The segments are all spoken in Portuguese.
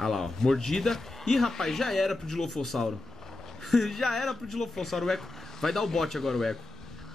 Olha lá, ó. Mordida. Ih, rapaz, já era pro Dilofossauro. já era pro Dilofossauro. O Eco vai dar o bote agora, o Eco.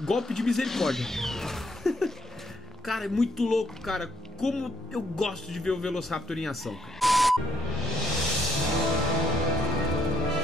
Golpe de misericórdia. cara, é muito louco, cara. Como eu gosto de ver o Velociraptor em ação, cara.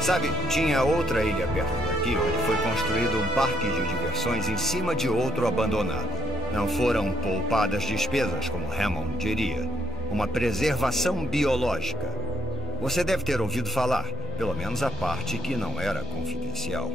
Sabe, tinha outra ilha perto daqui onde foi construído um parque de diversões em cima de outro abandonado. Não foram poupadas despesas, como Hammond diria. Uma preservação biológica. Você deve ter ouvido falar, pelo menos a parte que não era confidencial.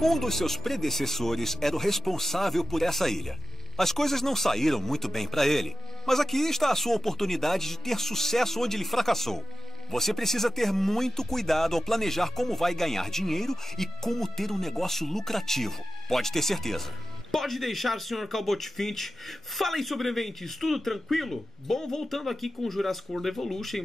Um dos seus predecessores era o responsável por essa ilha. As coisas não saíram muito bem para ele, mas aqui está a sua oportunidade de ter sucesso onde ele fracassou. Você precisa ter muito cuidado ao planejar como vai ganhar dinheiro e como ter um negócio lucrativo. Pode ter certeza. Pode deixar, Sr. Calbot Finch. Falem sobre eventos, tudo tranquilo? Bom, voltando aqui com o Jurassic World Evolution,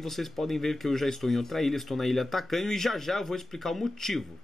vocês podem ver que eu já estou em outra ilha, estou na ilha Tacanho e já já eu vou explicar o motivo.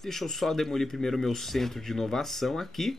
Deixa eu só demolir primeiro o meu centro de inovação aqui,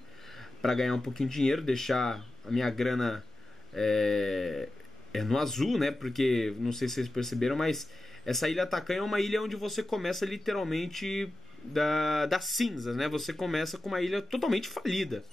para ganhar um pouquinho de dinheiro, deixar a minha grana é, é no azul, né? Porque não sei se vocês perceberam, mas essa ilha Tacanho é uma ilha onde você começa literalmente da, das cinzas, né? Você começa com uma ilha totalmente falida.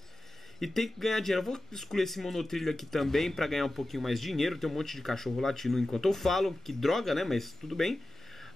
E tem que ganhar dinheiro. Eu vou excluir esse monotrilho aqui também para ganhar um pouquinho mais dinheiro. Tem um monte de cachorro latindo enquanto eu falo. Que droga, né? Mas tudo bem.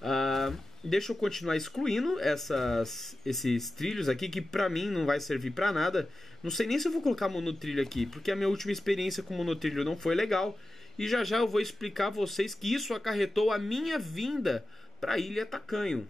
Uh, deixa eu continuar excluindo essas, esses trilhos aqui que pra mim não vai servir pra nada. Não sei nem se eu vou colocar monotrilho aqui, porque a minha última experiência com monotrilho não foi legal. E já já eu vou explicar a vocês que isso acarretou a minha vinda pra Ilha Tacanho.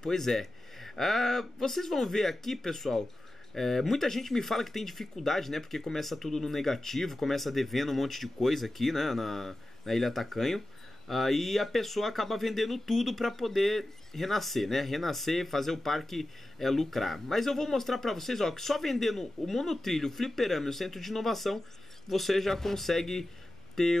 Pois é. Uh, vocês vão ver aqui, pessoal. É, muita gente me fala que tem dificuldade, né? Porque começa tudo no negativo, começa devendo um monte de coisa aqui, né? Na, na Ilha Tacanho. Aí a pessoa acaba vendendo tudo para poder renascer, né? Renascer, fazer o parque é, lucrar. Mas eu vou mostrar para vocês, ó, que só vendendo o monotrilho, o fliperama e o centro de inovação, você já consegue ter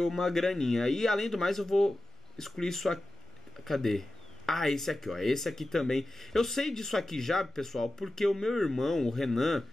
uma graninha. E além do mais, eu vou excluir aqui. Cadê? Ah, esse aqui, ó. Esse aqui também. Eu sei disso aqui já, pessoal, porque o meu irmão, o Renan,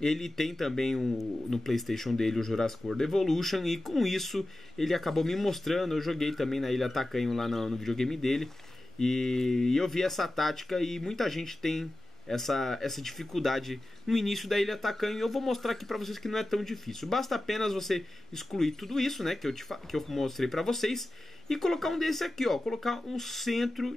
ele tem também um, no PlayStation dele o Jurassic World Evolution e com isso ele acabou me mostrando. Eu joguei também na Ilha Tacanho lá no, no videogame dele e, e eu vi essa tática e muita gente tem essa, essa dificuldade no início da Ilha Tacanho. Eu vou mostrar aqui para vocês que não é tão difícil. Basta apenas você excluir tudo isso, né, que eu, te, que eu mostrei para vocês e colocar um desse aqui, ó, colocar um centro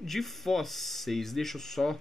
de fósseis. Deixa eu só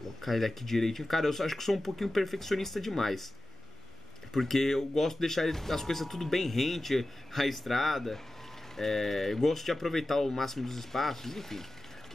colocar ele aqui direitinho. Cara, eu acho que sou um pouquinho perfeccionista demais. Porque eu gosto de deixar as coisas tudo bem rente, a estrada. É, eu gosto de aproveitar o máximo dos espaços, enfim.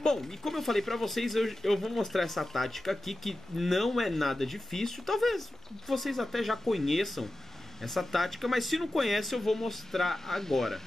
Bom, e como eu falei pra vocês, eu, eu vou mostrar essa tática aqui que não é nada difícil. Talvez vocês até já conheçam essa tática, mas se não conhece eu vou mostrar agora.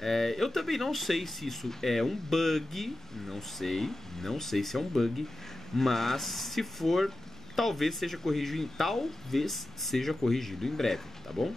É, eu também não sei se isso é um bug, não sei, não sei se é um bug, mas se for, talvez seja corrigido, talvez seja corrigido em breve, tá bom?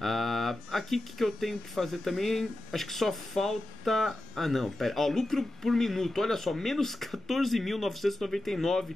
Ah, aqui que, que eu tenho que fazer também, acho que só falta, ah não, pera, ó, lucro por minuto, olha só, menos 14.999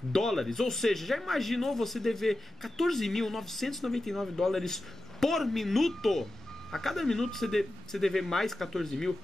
dólares, ou seja, já imaginou você dever 14.999 dólares por minuto? A cada minuto você, de, você dever mais 14 mil,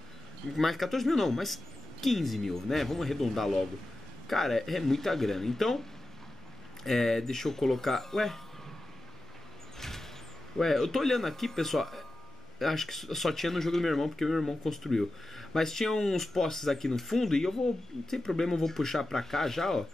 mais 14 mil não, mais 15 mil, né? Vamos arredondar logo. Cara, é muita grana. Então, é, deixa eu colocar. Ué. Ué, eu tô olhando aqui, pessoal. Acho que só tinha no jogo do meu irmão, porque o meu irmão construiu. Mas tinha uns postes aqui no fundo e eu vou. Sem problema, eu vou puxar pra cá já, ó.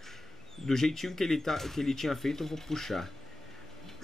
Do jeitinho que ele, tá, que ele tinha feito, eu vou puxar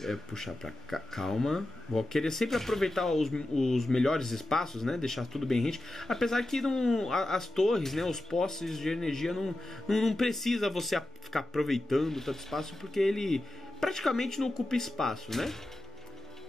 é, puxar para cá, calma. Vou querer sempre aproveitar os, os melhores espaços, né? Deixar tudo bem rente. Apesar que não, as torres, né? Os postes de energia não, não, não precisa você ficar aproveitando tanto espaço porque ele praticamente não ocupa espaço, né?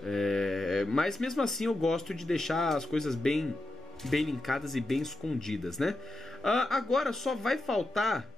É, mas mesmo assim eu gosto de deixar as coisas bem bem linkadas e bem escondidas, né? Uh, agora só vai faltar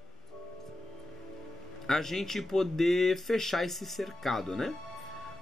a gente poder fechar esse cercado, né?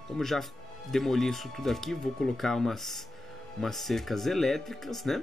Vamos já demolir isso tudo aqui. Vou colocar umas, umas cercas elétricas, né?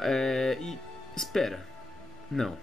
É, e espera. Não.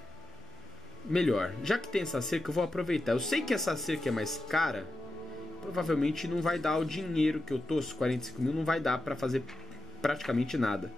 Melhor. Já que tem essa cerca, eu vou aproveitar. Eu sei que essa cerca é mais cara. provavelmente não vai dar o dinheiro que eu tô, os 45 mil, não vai dar para fazer praticamente nada.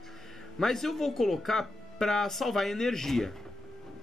Mas eu vou colocar para salvar energia.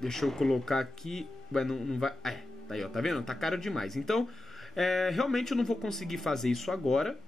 Deixa eu colocar aqui. Ué, não, não vai. É, tá aí, ó, tá vendo? Tá caro demais. Então, é, realmente eu não vou conseguir fazer isso agora.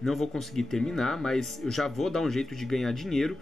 Não vou conseguir terminar, mas eu já vou dar um jeito de ganhar dinheiro.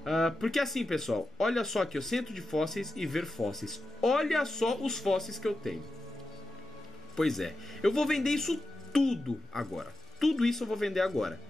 Uh, porque assim, pessoal, olha só aqui, o centro de fósseis e ver fósseis. Olha só os fósseis que eu tenho. Pois é, eu vou vender isso tudo agora. Tudo isso eu vou vender agora.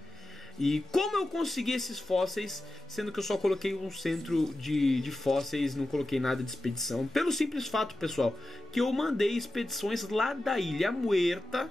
E como eu consegui esses fósseis, sendo que eu só coloquei um centro de, de fósseis, não coloquei nada de expedição? Pelo simples fato, pessoal, que eu mandei expedições lá da Ilha Muerta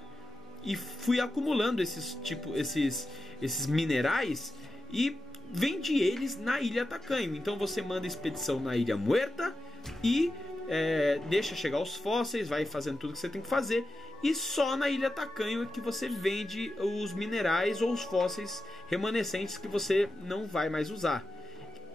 e fui acumulando esses tipo esses esses minerais e vende eles na Ilha Tacanho. Então você manda expedição na Ilha Muerta e é, deixa chegar os fósseis, vai fazendo tudo que você tem que fazer. E só na Ilha Tacanho é que você vende os minerais ou os fósseis remanescentes que você não vai mais usar.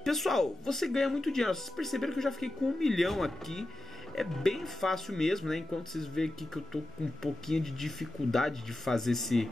Pessoal, você ganha muito dinheiro. Vocês perceberam que eu já fiquei com um milhão aqui. É bem fácil mesmo, né? Enquanto vocês veem aqui que eu tô com um pouquinho de dificuldade de fazer esse,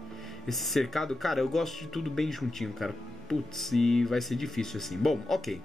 esse cercado. Cara, eu gosto de tudo bem juntinho, cara putz, e vai ser difícil assim. Bom, ok.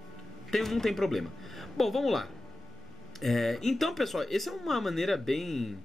Tem, não tem problema. Bom, vamos lá. É, então, pessoal, essa é uma maneira bem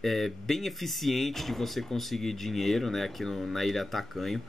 é, bem eficiente de você conseguir dinheiro, né, aqui no, na Ilha Tacanho.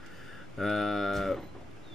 Uh,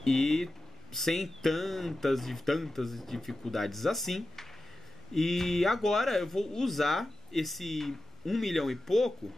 e sem tantas e tantas dificuldades assim. E agora eu vou usar esse um milhão e pouco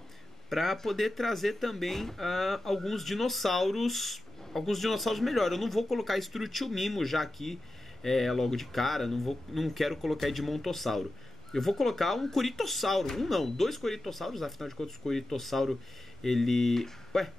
para poder trazer também uh, alguns dinossauros alguns dinossauros melhor. Eu não vou colocar Strutil Mimo já aqui é, logo de cara. Não, vou, não quero colocar Edmontossauro. Eu vou colocar um Coritossauro. Um não, dois Coritossauros. Afinal de contas, o Coritossauro ele. Ué,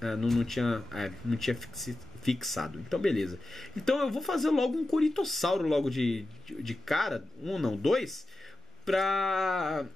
é, não, não tinha, é, não tinha fixado. Então, beleza. Então, eu vou fazer logo um Coritossauro logo de, de, de cara. Um não, dois. Pra,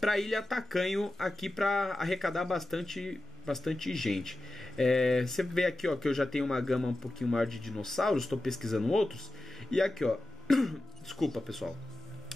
pra Ilha Tacanho aqui para arrecadar bastante, bastante gente. É, você vê aqui ó, que eu já tenho uma gama um pouquinho maior de dinossauros, estou pesquisando outros. E aqui, ó, desculpa pessoal,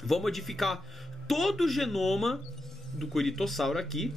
vou modificar todo o genoma do Coritossauro aqui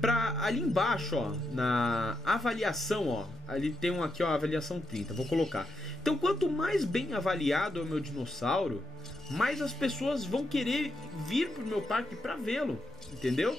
para ali embaixo, ó, na avaliação, ó, ali tem um aqui, ó, avaliação 30, vou colocar. Então, quanto mais bem avaliado é o meu dinossauro, mais as pessoas vão querer vir pro meu parque para vê-lo, entendeu?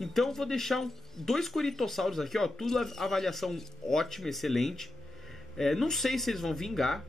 Então, vou deixar um dois Coritossauros aqui, ó. Tudo avaliação ótima, excelente. É, não sei se eles vão vingar.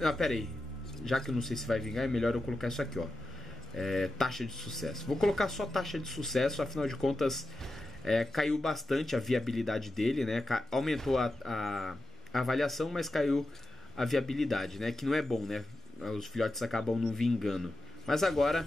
Ah, pera aí. Já que eu não sei se vai vingar, é melhor eu colocar isso aqui, ó. É, taxa de sucesso. Vou colocar só taxa de sucesso, afinal de contas, é, caiu bastante a viabilidade dele, né? Aumentou a, a, a, avaliação, mas caiu a viabilidade, né? Que não é bom, né? Os filhotes acabam não vingando. Mas agora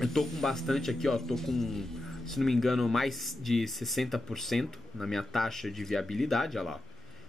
eu tô com bastante aqui, ó. Tô com se não me engano, mais de 60% na minha taxa de viabilidade, olha lá,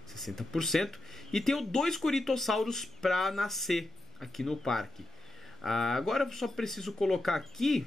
60%. E tenho dois coritossauros para nascer aqui no parque. Ah, agora eu só preciso colocar aqui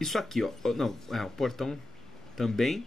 isso aqui, ó. Não, é, o portão também.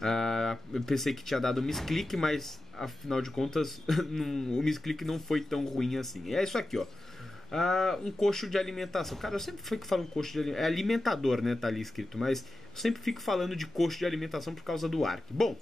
Ah, eu pensei que tinha dado misclick, mas afinal de contas não, o misclick não foi tão ruim assim. É isso aqui, ó um coxo de alimentação. Cara, eu sempre fico falando coxo de alimentação. É alimentador, né? Tá ali escrito. Mas eu sempre fico falando de coxo de alimentação por causa do ARC. Bom,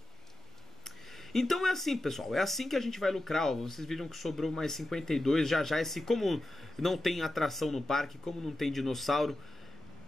então é assim, pessoal. É assim que a gente vai lucrar. Ó. Vocês viram que sobrou mais 52. Já já, esse como não tem atração no parque, como não tem dinossauro,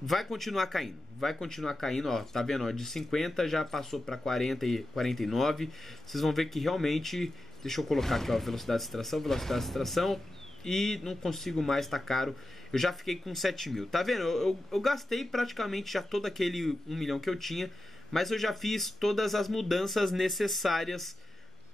vai continuar caindo. Vai continuar caindo, ó. Tá vendo? Ó, de 50 já passou para 40 e 49. Vocês vão ver que realmente. Deixa eu colocar aqui, ó. Velocidade de extração, velocidade de extração e não consigo mais, tá caro. Eu já fiquei com 7 mil. Tá vendo? Eu, eu, eu, gastei praticamente já todo aquele 1 milhão que eu tinha, mas eu já fiz todas as mudanças necessárias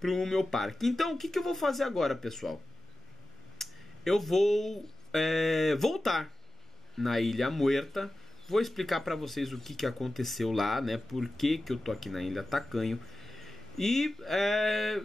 pro meu parque. Então, o que, que eu vou fazer agora, pessoal? Eu vou é, voltar na Ilha Muerta. Vou explicar para vocês o que, que aconteceu lá, né? Por que, que eu tô aqui na Ilha Tacanho. E é,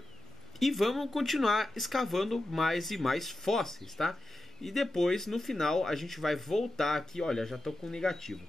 e vamos continuar escavando mais e mais fósseis, tá? E depois, no final, a gente vai voltar aqui. Olha, já estou com negativo.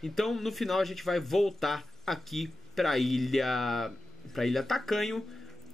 Então, no final, a gente vai voltar aqui para ilha, para ilha Tacanho,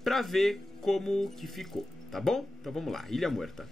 para ver como que ficou, tá bom? Então vamos lá, Ilha Muerta.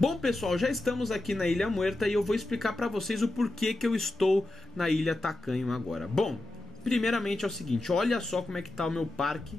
Bom, pessoal, já estamos aqui na Ilha Muerta e eu vou explicar para vocês o porquê que eu estou na Ilha Tacanho agora. Bom, primeiramente é o seguinte, olha só como é que tá o meu parque.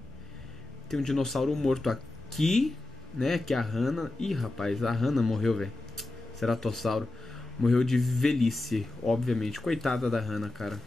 Tem um dinossauro morto aqui, né, que é a Hanna. Ih, rapaz, a Hanna morreu, velho. Ceratossauro. Morreu de velhice, obviamente. Coitada da Hanna, cara.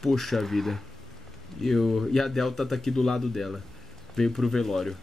Poxa vida. Eu... E a Delta tá aqui do lado dela. Veio pro velório.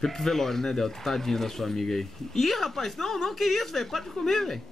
Foi pro velório, né, Delta? Tadinha da sua amiga aí. Ih, rapaz, não, não, que isso, velho. Pode comer, velho.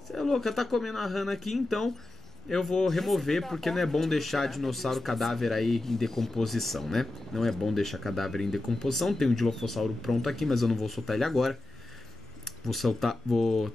Você é louca, tá comendo a rana aqui, então eu vou remover, porque não é bom deixar dinossauro cadáver aí em decomposição, né? Não é bom deixar cadáver em decomposição. Tem um dilofossauro pronto aqui, mas eu não vou soltar ele agora. Vou soltar, vou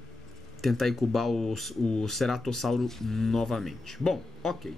tentar incubar o, ceratossauro novamente. Bom, ok.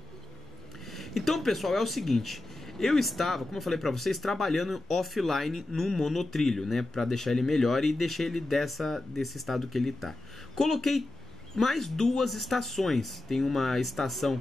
Então, pessoal, é o seguinte. Eu estava, como eu falei para vocês, trabalhando offline no monotrilho, né, para deixar ele melhor e deixei ele dessa desse estado que ele tá. Coloquei mais duas estações. Tem uma estação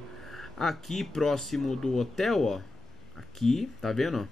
aqui próximo do hotel, ó. Aqui, tá vendo, ó?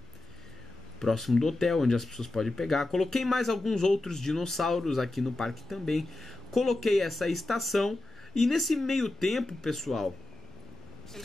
Próximo do hotel, onde as pessoas podem pegar. Coloquei mais alguns outros dinossauros aqui no parque também. Coloquei essa estação e nesse meio tempo, pessoal,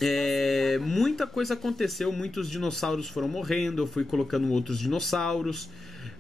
é, muita coisa aconteceu, muitos dinossauros foram morrendo, eu fui colocando outros dinossauros,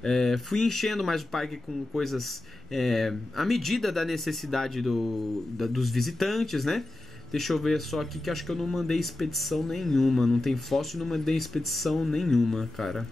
é, fui enchendo mais o parque com coisas é, à medida da necessidade do, da, dos visitantes, né? Deixa eu ver só aqui que acho que eu não mandei expedição nenhuma, não tem fóssil, não mandei expedição nenhuma, cara.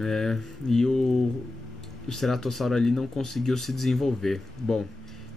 É, e o, o Ceratossauro ali não conseguiu se desenvolver. Bom,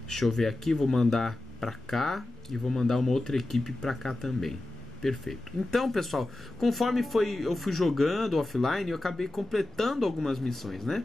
deixa eu ver aqui, vou mandar pra cá e vou mandar uma outra equipe para cá também. Perfeito. Então, pessoal, conforme foi eu fui jogando offline, eu acabei completando algumas missões, né?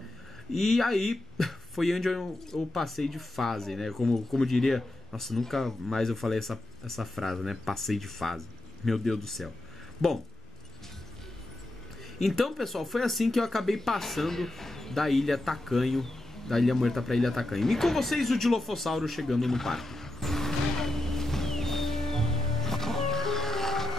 E aí foi onde eu, eu passei de fase, né? Como, como diria, nossa, nunca mais eu falei essa, essa frase, né? Passei de fase. Meu Deus do céu. Bom, então, pessoal, foi assim que eu acabei passando da ilha Tacanho, da ilha Muerta para ilha Tacanho. E com vocês o Dilofossauro chegando no parque.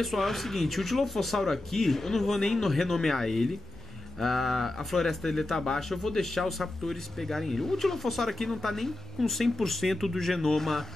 Pessoal, é o seguinte, o Dilofossauro aqui, eu não vou nem renomear ele. Uh, a floresta dele tá baixa, eu vou deixar os raptores pegarem ele. O Dilofossauro aqui não tá nem com 100% do genoma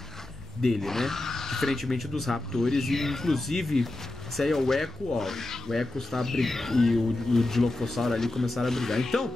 dele, né? Diferentemente dos raptores, e inclusive, isso aí é o Echo, ó. O Echo está e o, o ali começaram a brigar. Então,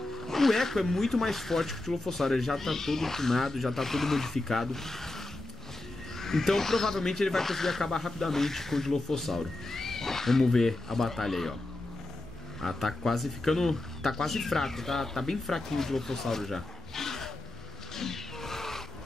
o Echo é muito mais forte que o Dilofossauro, ele já tá todo tunado, já tá todo modificado. Então provavelmente ele vai conseguir acabar rapidamente com o Dilofossauro. Vamos ver a batalha aí, ó. Ah, tá quase ficando... Tá quase fraco, tá, tá bem fraquinho o Dilofossauro já.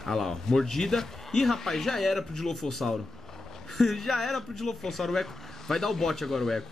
Olha lá, ó. Mordida. Ih, rapaz, já era pro Dilofossauro. já era pro Dilofossauro. O Eco vai dar o bote agora, o Eco.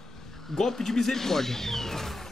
Golpe de misericórdia.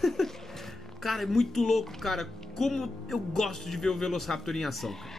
cara, é muito louco, cara. Como eu gosto de ver o Velociraptor em ação, cara.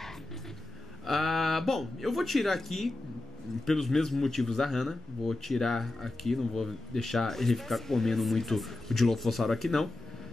Ah, bom, eu vou tirar aqui, pelos mesmos motivos da Hannah. Vou tirar aqui, não vou deixar ele ficar comendo muito o Dilophosauro aqui não.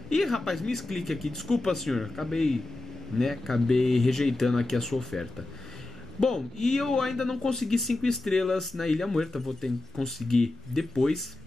E rapaz, me explique aqui, desculpa senhor, acabei, né, acabei rejeitando aqui a sua oferta. Bom, e eu ainda não consegui 5 estrelas na Ilha Muerta, vou ter que conseguir depois.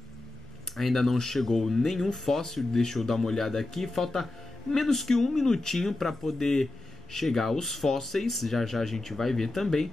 Ainda não chegou nenhum fóssil, deixa eu dar uma olhada aqui. Falta menos que um minutinho para poder chegar os fósseis, já já a gente vai ver também.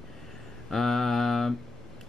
Ah,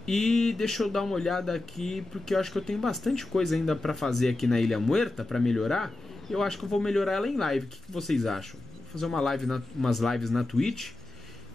e deixa eu dar uma olhada aqui, porque eu acho que eu tenho bastante coisa ainda para fazer aqui na Ilha Muerta para melhorar. Eu acho que eu vou melhorar ela em live. O que, que vocês acham? Vou fazer uma live na, umas lives na Twitch.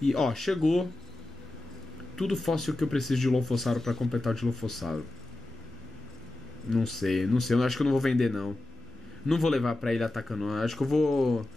E ó, chegou tudo fóssil que eu preciso de Lofossauro para completar o de Lofossauro. Não sei, não sei. Eu acho que eu não vou vender não. Não vou levar pra ilha atacando. Acho que eu vou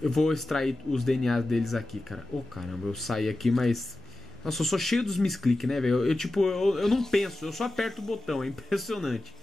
eu vou extrair os DNA deles aqui, cara. Ô, oh, caramba, eu saí aqui, mas... Nossa, eu sou cheio dos misclick, né, velho? Eu, eu, tipo, eu, eu não penso, eu só aperto o botão. É impressionante.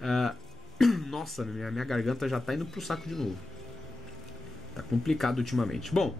Uh... Nossa, minha, minha garganta já tá indo pro saco de novo. Tá complicado ultimamente. Bom,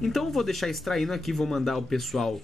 então eu vou deixar extraindo aqui. Vou mandar o pessoal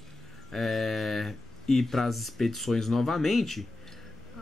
é, ir para as expedições novamente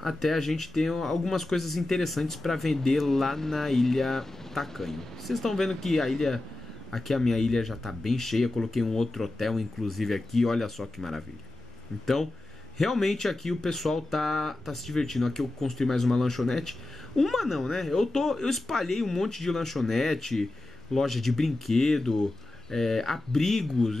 até a gente ter algumas coisas interessantes para vender lá na ilha Tacanho. Vocês estão vendo que a ilha, aqui a minha ilha já está bem cheia, coloquei um outro hotel inclusive aqui, olha só que maravilha. Então, realmente aqui o pessoal tá, tá se divertindo. Aqui eu construí mais uma lanchonete. Uma não, né? Eu, tô, eu espalhei um monte de lanchonete, loja de brinquedo, é, abrigos.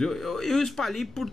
Eu, eu, eu, espalhei por,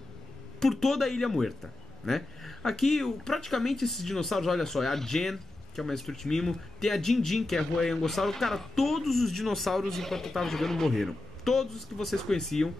por toda a Ilha Muerta, né? Aqui, praticamente esses dinossauros, olha só, é a Jen, que é uma Strutt Mimo. Tem a Din Din, que é a Rua Angossauro. Cara, todos os dinossauros, enquanto eu tava jogando, morreram. Todos os que vocês conheciam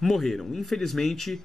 morreram. Infelizmente,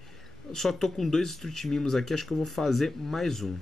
só tô com dois Strutt Mimos aqui. Acho que eu vou fazer mais um.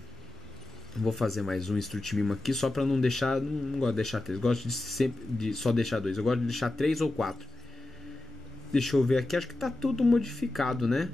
Vou fazer mais um Strutt Mimo aqui, só pra não deixar... Não, não gosto de deixar três. Gosto de, sempre, de só deixar dois. Eu gosto de deixar três ou quatro. Deixa eu ver aqui. Acho que tá tudo modificado, né?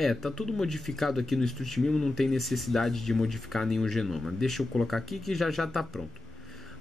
É, tá tudo modificado aqui no Strutmimo, não tem necessidade de modificar nenhum genoma. Deixa eu colocar aqui que já já tá pronto.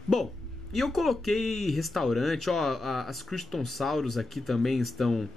Bom, e eu coloquei restaurante, ó, as Cristonsauros aqui também estão...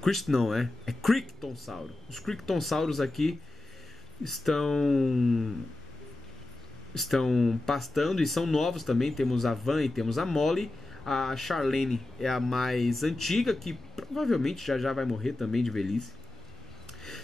Crist não, é? É Crichtonsauro. Os Crichtonsauros aqui estão estão pastando e são novos também. Temos a Van e temos a Molly. A Charlene é a mais antiga, que provavelmente já já vai morrer também de velhice.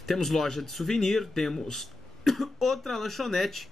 Temos loja de souvenir, temos outra lanchonete.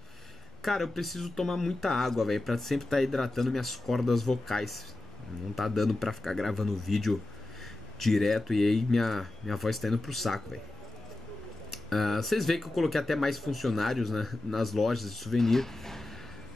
Cara, eu preciso tomar muita água, velho, para sempre estar tá hidratando minhas cordas vocais. Não tá dando para ficar gravando vídeo direto e aí minha, minha voz tá indo pro saco, velho. Uh, vocês veem que eu coloquei até mais funcionários né, nas lojas de souvenir.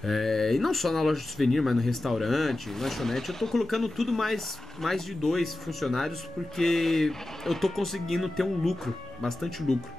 É, e não só na loja de souvenir, mas no restaurante, lanchonete, eu tô colocando tudo mais, mais de dois funcionários porque eu tô conseguindo ter um lucro, bastante lucro.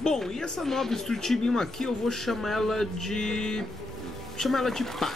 Bom, e essa nova Beam aqui eu vou chamar ela de. chamar ela de para.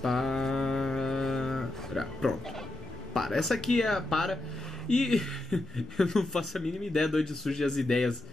Para. Pronto. Para. Essa aqui é a para. E eu não faço a mínima ideia de onde surgem as ideias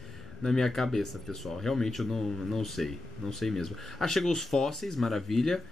na minha cabeça, pessoal. Realmente eu não, não sei. Não sei mesmo. Ah, chegou os fósseis, maravilha.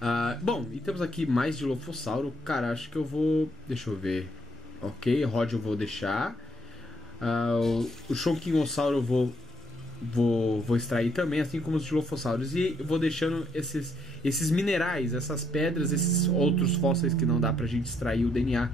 Ah, bom, e temos aqui mais de Lofossauro. Cara, acho que eu vou. Deixa eu ver. Ok, Rod eu vou deixar. Ah, o, o Shonkinossauro eu vou, vou, vou extrair também, assim como os Dilofossauros. E vou deixando esses, esses minerais, essas pedras, esses outros fósseis que não dá pra gente extrair o DNA.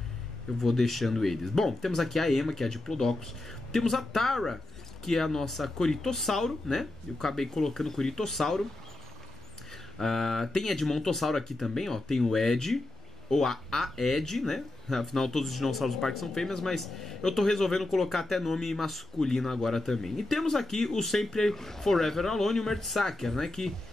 Eu vou deixando eles. Bom, temos aqui a Ema, que é a Diplodocus. Temos a Tara, que é a nossa Coritossauro, né? Eu acabei colocando Coritossauro. Uh, tem Edmontossauro aqui também, ó. Tem o Ed, ou a, a Ed, né? Afinal, todos os dinossauros do parque são fêmeas, mas eu tô resolvendo colocar até nome masculino agora também. E temos aqui o sempre Forever Alone, o Mertsacker, né? Que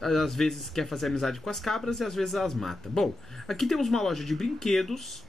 às vezes quer fazer amizade com as cabras e às vezes as mata. Bom, aqui temos uma loja de brinquedos.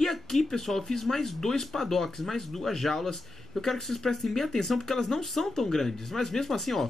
E aqui, pessoal, eu fiz mais dois paddocks, mais duas jaulas eu quero que vocês prestem bem atenção porque elas não são tão grandes, mas mesmo assim, ó,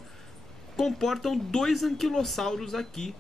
comportam dois anquilossauros aqui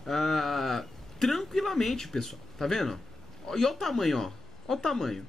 uh, tranquilamente, pessoal. Tá vendo? E olha o tamanho, ó. Olha o tamanho.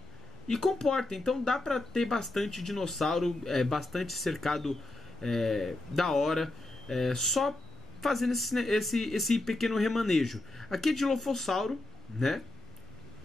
E comporta, então dá pra ter bastante dinossauro, é, bastante cercado é, da hora, é, só fazendo esse, esse, esse pequeno remanejo. Aqui é Dilofossauro, né?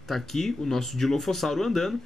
Tá aqui o nosso Dilofossauro andando.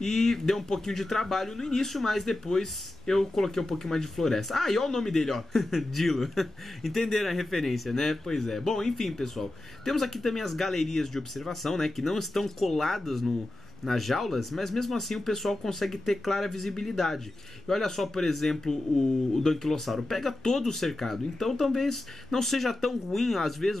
E deu um pouquinho de trabalho no início, mas depois eu coloquei um pouquinho mais de floresta. Ah, e olha o nome dele, ó. Dilo. Entenderam a referência, né? Pois é. Bom, enfim, pessoal. Temos aqui também as galerias de observação, né? Que não estão coladas no, nas jaulas, mas mesmo assim o pessoal consegue ter clara visibilidade. E olha só, por exemplo, o, o Danquilossauro pega todo o cercado, então talvez não seja tão ruim, às vezes,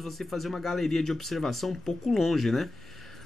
você fazer uma galeria de observação um pouco longe, né?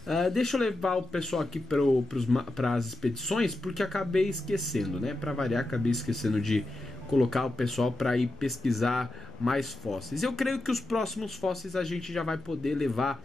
Uh, deixa eu levar o pessoal aqui para as expedições, porque acabei esquecendo, né? Para variar, acabei esquecendo de colocar o pessoal para ir pesquisar mais fósseis. Eu creio que os próximos fósseis a gente já vai poder levar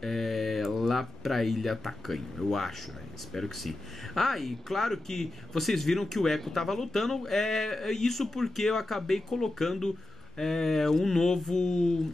é, lá para a Ilha Tacanho, eu acho, né? Espero que sim. Ah, e claro que vocês viram que o Echo estava lutando, é isso porque eu acabei colocando é, um novo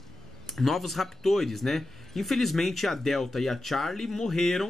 novos raptores, né? Infelizmente a Delta e a Charlie morreram.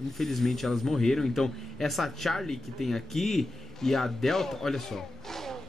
Infelizmente elas morreram. Então essa Charlie que tem aqui e a Delta, olha só,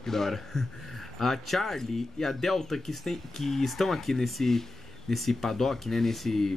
que da hora. A Charlie e a Delta que, tem, que estão aqui nesse nesse paddock, né, nesse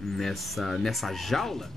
nessa nessa jaula,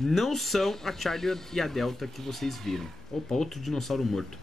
não são a Charlie e a Delta que vocês viram. Opa, outro dinossauro morto.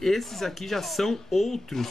Esses aqui já são outros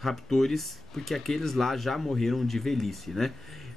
raptores, porque aqueles lá já morreram de velhice, né?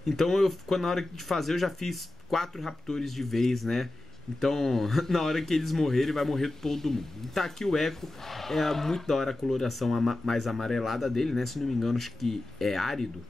Então eu quando na hora de fazer eu já fiz quatro raptores de vez, né? Então, na hora que eles morrerem, vai morrer todo mundo. Tá aqui o Echo. É muito da hora a coloração ama mais amarelada dele, né? Se não me engano, acho que é árido.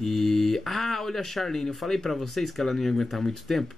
E. Ah, olha a Charlene. Eu falei para vocês que ela não ia aguentar muito tempo.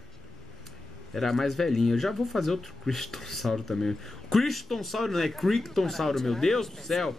Era mais velhinha. Eu já vou fazer outro Cristonssauro também. Cristonssauro não é Crictonsauro, meu Deus do céu.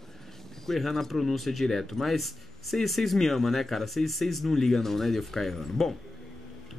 Fico errando a pronúncia direto. Mas vocês me amam, né, cara? Vocês não ligam não, né, de eu ficar errando. Bom,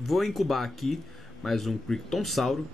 vou incubar aqui mais um Crictonsauro.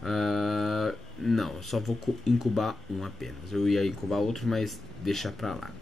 Uh, não, só vou incubar um apenas. Eu ia incubar outro, mas deixa pra lá.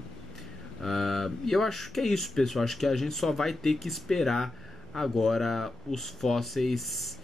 Uh, e eu acho que é isso, pessoal. Acho que a gente só vai ter que esperar agora os fósseis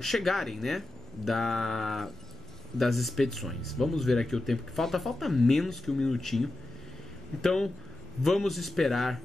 chegarem, né? Da, das expedições. Vamos ver aqui o tempo que falta. Falta menos que um minutinho. Então, vamos esperar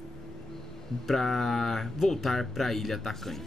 para voltar para a ilha Tacanho.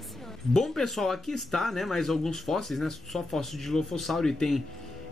Bom, pessoal, aqui está, né? Mais alguns fósseis, né? Só fósseis de Lofossauro e tem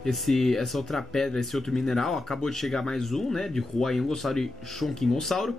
esse, essa outra pedra, esse outro mineral. Acabou de chegar mais um, né? De Huayangossauro e Shonkingosauro.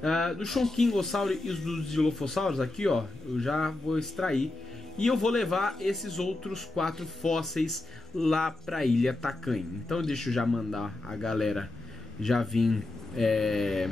Uh, do Shonkingosauro e os dos Dilofossauros aqui, ó, eu já vou extrair e eu vou levar esses outros quatro fósseis lá para a ilha Tacanho. Então deixa eu já mandar a galera já vir é,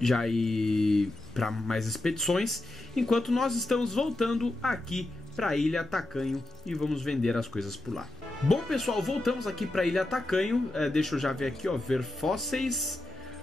já ir para mais expedições, enquanto nós estamos voltando aqui para a ilha Tacanho e vamos vender as coisas por lá. Bom pessoal, voltamos aqui para a ilha Tacanho. É, deixa eu já ver aqui, ó, ver fósseis.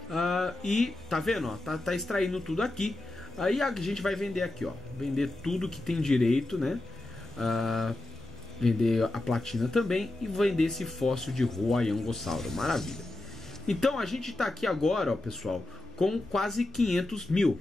Uh, e tá vendo, ó, tá, tá extraindo tudo aqui. Aí a gente vai vender aqui, ó. Vender tudo que tem direito, né? Uh, vender a platina também e vender esse fóssil de Royangossauro. Maravilha. Então a gente está aqui agora, ó, pessoal, com quase 500 mil.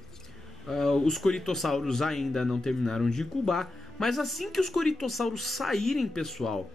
Uh, os coritossauros ainda não terminaram de incubar, mas assim que os coritossauros saírem, pessoal,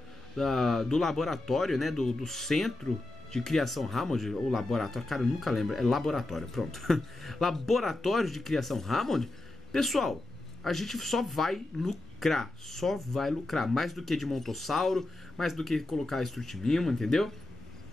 do laboratório, né, do, do centro de criação Hammond, ou laboratório, cara, eu nunca lembro, é laboratório, pronto. laboratório de criação Hammond, pessoal, a gente só vai lucrar, só vai lucrar, mais do que de montossauro, mais do que colocar estrutimimo, entendeu?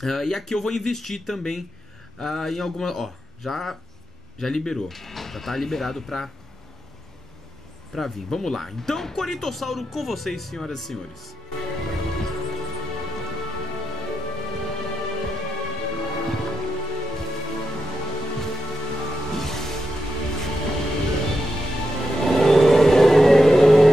Uh, e aqui eu vou investir também uh, em alguma, ó, já já liberou, já tá liberado pra pra vir. Vamos lá. Então, Coritossauro com vocês, senhoras e senhores. Olha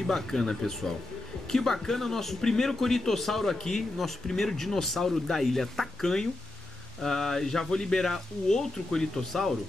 que bacana, pessoal. Que bacana, nosso primeiro coritossauro aqui, nosso primeiro dinossauro da ilha Tacanho. Uh, já vou liberar o outro coritossauro.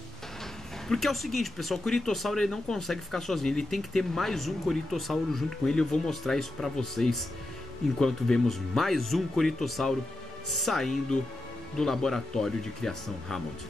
Porque é o seguinte, pessoal, o coritossauro ele não consegue ficar sozinho. Ele tem que ter mais um coritossauro junto com ele. Eu vou mostrar isso para vocês enquanto vemos mais um coritossauro saindo do laboratório de criação Hammond.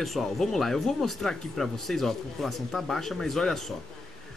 Pessoal, vamos lá. Eu vou mostrar aqui para vocês, ó, a população tá baixa, mas olha só.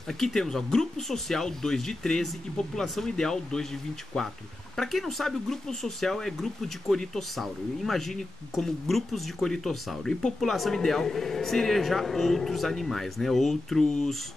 Aqui temos, ó, grupo social 2 de 13 e população ideal 2 de 24. Para quem não sabe, o grupo social é grupo de coritossauro. Imagine como grupos de coritossauro. E população ideal seria já outros animais, né? Outros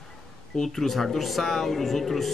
outros rardossauros, outros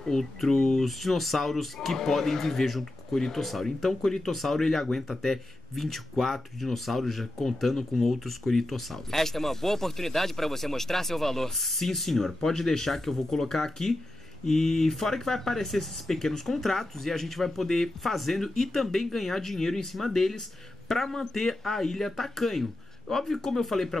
outros dinossauros que podem viver junto coritossauro. Então o coritossauro ele aguenta até 24 dinossauros, já contando com outros coritossauros. Esta é uma boa oportunidade para você mostrar seu valor. Sim, senhor. Pode deixar que eu vou colocar aqui. E fora que vai aparecer esses pequenos contratos e a gente vai poder fazendo e também ganhar dinheiro em cima deles para manter a ilha tacanho. Óbvio, como eu falei para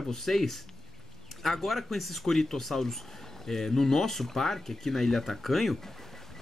vocês, agora com esses coritossauros é, no nosso parque, aqui na Ilha Tacanho,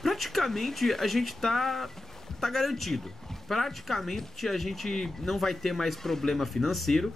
praticamente a gente tá, tá garantido. Praticamente a gente não vai ter mais problema financeiro,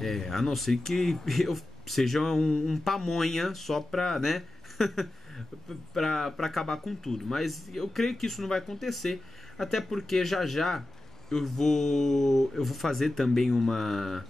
é, a não ser que eu seja um, um pamonha só pra, né, pra acabar com tudo. Mas eu creio que isso não vai acontecer, até porque já já eu vou, eu vou fazer também uma.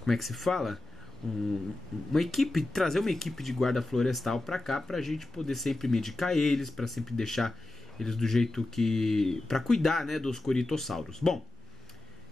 Como é que se fala? um, uma equipe, trazer uma equipe de guarda florestal para cá para a gente poder sempre medicar eles, para sempre deixar eles do jeito que para cuidar, né, dos coritossauros. Bom,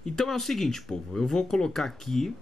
então é o seguinte, povo, eu vou colocar aqui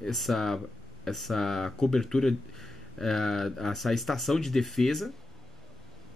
essa essa cobertura, uh, essa estação de defesa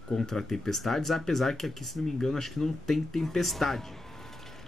contra tempestades, apesar que aqui, se não me engano, acho que não tem tempestade.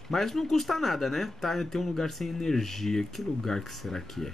Mas não custa nada, né? Tá, tem um lugar sem energia. Que lugar que será que é?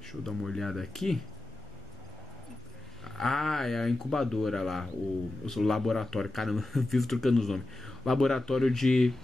Deixa eu dar uma olhada aqui. Ah, é a incubadora lá, o, o laboratório. Caramba, vivo trocando os nomes. Laboratório de,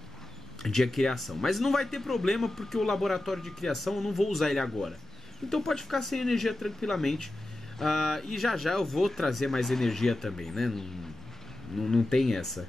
de criação. Mas não vai ter problema porque o laboratório de criação eu não vou usar ele agora. Então pode ficar sem energia tranquilamente. Uh, e já já eu vou trazer mais energia também, né? Não, não, não tem essa.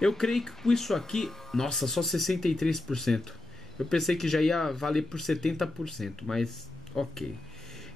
Eu creio que com isso aqui. Nossa, só 63%. Eu pensei que já ia valer por 70%, mas ok.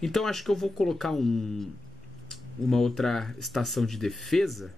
Então acho que eu vou colocar um, uma outra estação de defesa.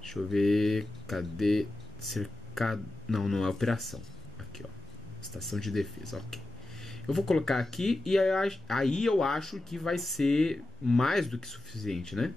Deixa eu ver. Cadê? Cercado. Não, não é operação. Aqui, ó. Estação de defesa, ok. Eu vou colocar aqui e aí eu acho que vai ser mais do que suficiente, né?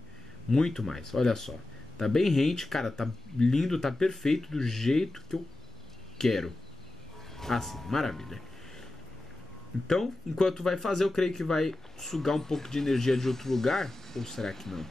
Muito mais. Olha só. Tá bem rente, cara. Tá lindo, tá perfeito do jeito que eu quero. Assim, maravilha. Então, enquanto vai fazer, eu creio que vai sugar um pouco de energia de outro lugar. Ou será que não?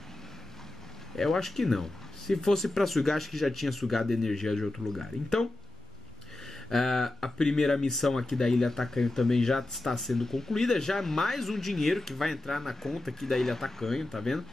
Eu acho que não. Se fosse para sugar, acho que já tinha sugado energia de outro lugar. Então, uh, a primeira missão aqui da Ilha Tacanho também já está sendo concluída. Já é mais um dinheiro que vai entrar na conta aqui da Ilha Tacanho, tá vendo?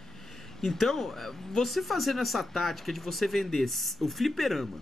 Então, você fazendo essa tática de você vender o fliperama,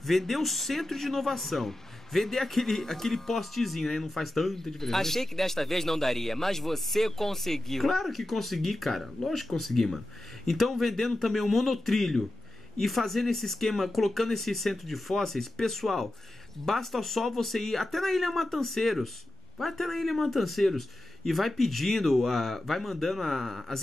vender o centro de inovação Vender aquele, aquele postezinho, né? Não faz tanta diferença. Achei que desta vez não daria, mas você conseguiu. Claro que consegui, cara. Lógico que consegui, mano. Então, vendendo também um monotrilho e fazendo esse esquema, colocando esse centro de fósseis, pessoal, basta só você ir até na Ilha Matanceiros. Vai até na Ilha Matanceiros e vai pedindo, uh, vai mandando a, as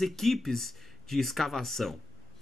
equipes de escavação.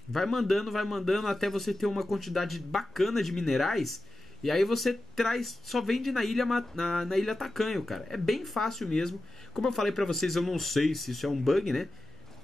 Vai mandando, vai mandando até você ter uma quantidade bacana de minerais e aí você traz, só vende na ilha na, na ilha Tacanho, cara. É bem fácil mesmo. Como eu falei para vocês, eu não sei se isso é um bug, né?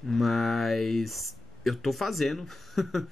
Mas eu tô fazendo.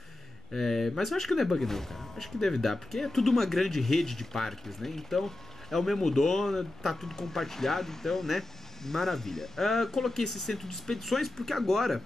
é, mas eu acho que não é bug não, cara. Acho que deve dar, porque é tudo uma grande rede de parques, né? Então é o mesmo dono, tá tudo compartilhado, então, né? Maravilha. Uh, coloquei esse centro de expedições porque agora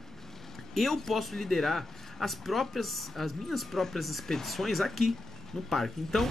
eu posso liderar as próprias, as minhas próprias expedições aqui no parque. Então,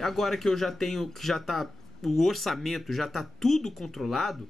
agora que eu já tenho, que já tá o orçamento já tá tudo controlado,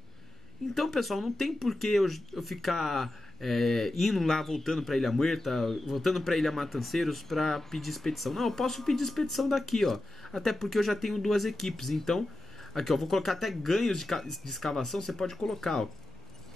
então, pessoal, não tem por que eu, eu ficar é, indo lá, voltando para Ilha Muerta, voltando para Ilha Matanceiros para pedir expedição. Não, eu posso pedir expedição daqui, ó. Até porque eu já tenho duas equipes. Então, aqui, ó, vou colocar até ganhos de, de escavação. Você pode colocar, ó.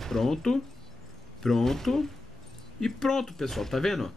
Pronto, pronto e pronto, pessoal. Tá vendo?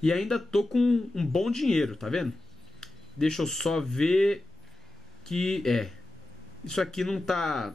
E ainda tô com um bom dinheiro, tá vendo? Deixa eu só ver que é. Isso aqui não tá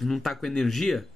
não tá com energia.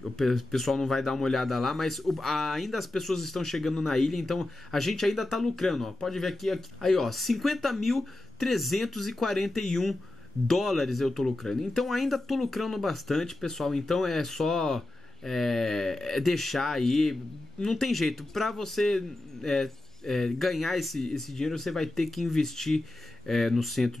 O pessoal não vai dar uma olhada lá, mas o, ainda as pessoas estão chegando na ilha, então a gente ainda tá lucrando, ó. Pode ver aqui, aqui aí, ó, 50.341 dólares eu tô lucrando. Então ainda tô lucrando bastante, pessoal. Então é só é, é deixar aí, não tem jeito. Para você é, é, ganhar esse, esse dinheiro, você vai ter que investir é, no centro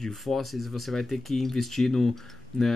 de fósseis, você vai ter que investir no, na,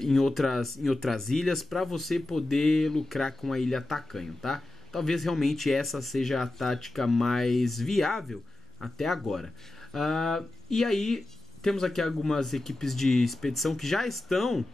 em, outras, em outras ilhas para você poder lucrar com a ilha Tacanho, tá? Talvez realmente essa seja a tática mais viável até agora. Uh, e aí temos aqui algumas equipes de expedição que já estão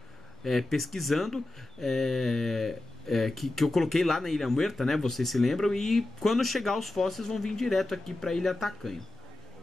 é, pesquisando. É, é, que, que eu coloquei lá na Ilha Muerta, né? Vocês se lembram? E quando chegar os fósseis vão vir direto aqui para Ilha Tacanho.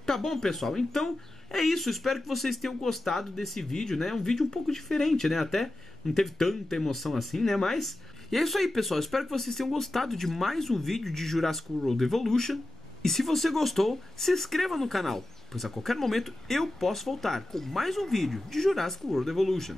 Tá bom, pessoal? Então é isso. Espero que vocês tenham gostado desse vídeo, né? Um vídeo um pouco diferente, né? Até não teve tanta emoção assim, né? Mas e é isso aí, pessoal. Espero que vocês tenham gostado de mais um vídeo de Jurassic World Evolution. E se você gostou, se inscreva no canal, pois a qualquer momento eu posso voltar com mais um vídeo de Jurassic World Evolution.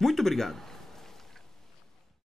Muito obrigado!